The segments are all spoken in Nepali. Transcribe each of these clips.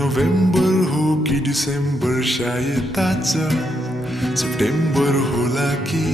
नोभेम्बर हो कि डिसेम्बर सायद ताजा सेप्टेम्बर होला कि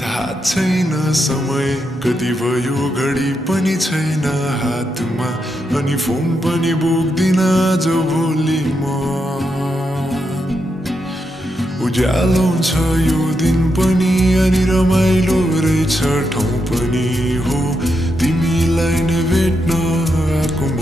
थाहा छैन समय कति भयो घडी पनि छैन हातमा अनि फोन पनि बोक्दिन आज भोलि म उज्यालो छ यो दिन पनि अनि रमाइलो रहेछ ठाउँ पनि हो तिमीलाई नै भेट्न आएको म।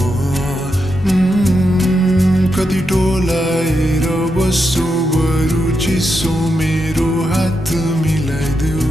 उम्, कति टोलाएर बस्छु बरु चिसो मेरो हात मिलाइदेऊ।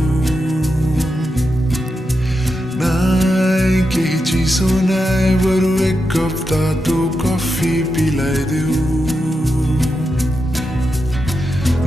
नाइ केही चिसो नाइ बरु एक कप तातो कफी पिलाइदेऊ।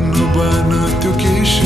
नबान त्यो केस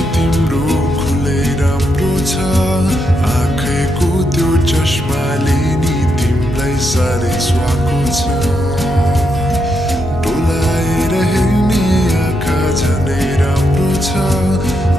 सुहाएको छ डोलाएर हेर्ने आँखा झनै राम्रो छ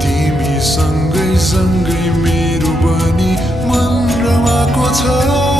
तिमी सँगै सँगै मेरो पनि मन छ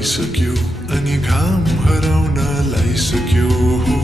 आइसक्यो अनि घाम हराउन लाइसक्यो हो।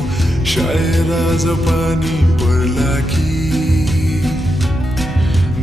सायद आज पानी पर्ला कि।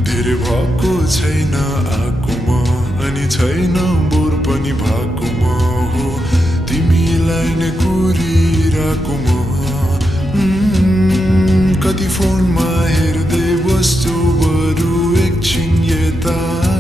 धेरै भएको छैन आएको म अनि छैन बोर पनि भएको म हो। तिमीलाई नै कुरिरहेको म कति फोनमा हेर्दै बस्छु बरु एकछिन यता।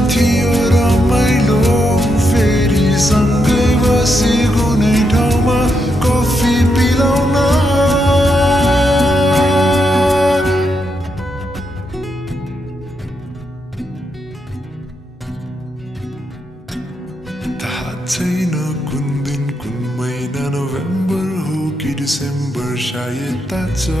छैन कुन दिन कुन महिना नोभेम्बर हो कि डिसेम्बर सायद ताजा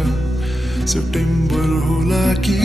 सेप्टेम्बर होला कि